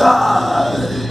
Die!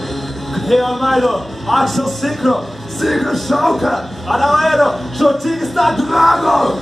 Reanaido, Action Ciclo, Synchro Shouka, Anaero, Shoting Star drago.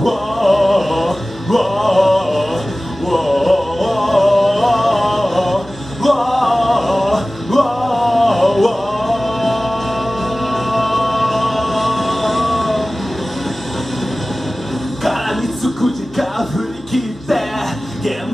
Whoa!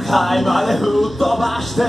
限界まで吹っ飛ばして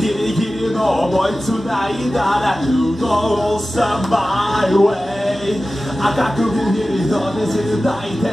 ギリギリの思い繋いだら You know some my way 赤く握りの水抱いて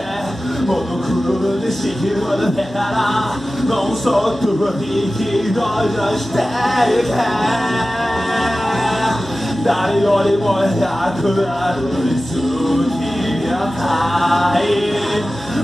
モノクロールで仕切るの出たらノンストップ引き乗りしていけ。誰よりも役ある好きがた。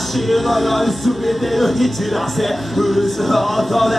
走るのより全てを引きらせうるす音で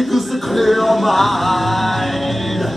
いくぜクリオマインド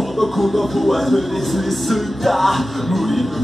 孤独の不安に吸い吸った。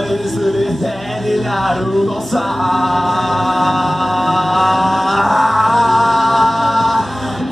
前にすり手になるのさ。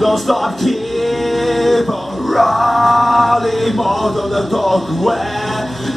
Don't stop keep on running 戻る遠くへ。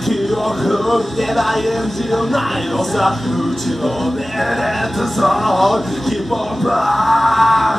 記憶ってない演じないのさ。うちのメレットゾーン Keep on running.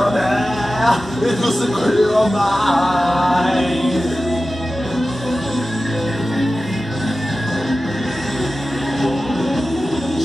from it was a Clear Mind. mine.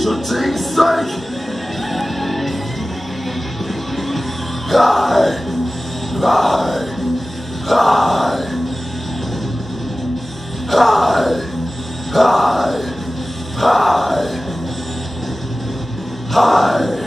Shooting sake! hi, hi, hi, hi, hi, hi.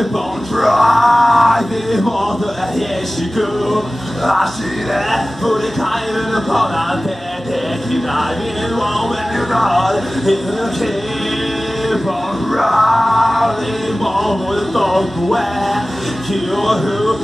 keep on driving もっと激しく足で振り返るのこなんてできない When you know it keep on running もっと遠くへ気を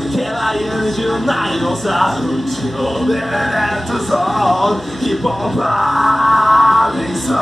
吹けないんじゃないのさうちのメレットゾーン Keep on burning so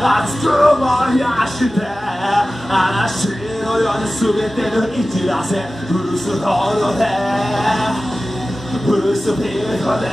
熱く燃やして嵐 のように全て抜い散らせフルスホードでフルスピードで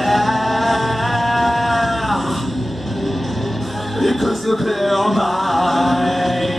いくつくれお前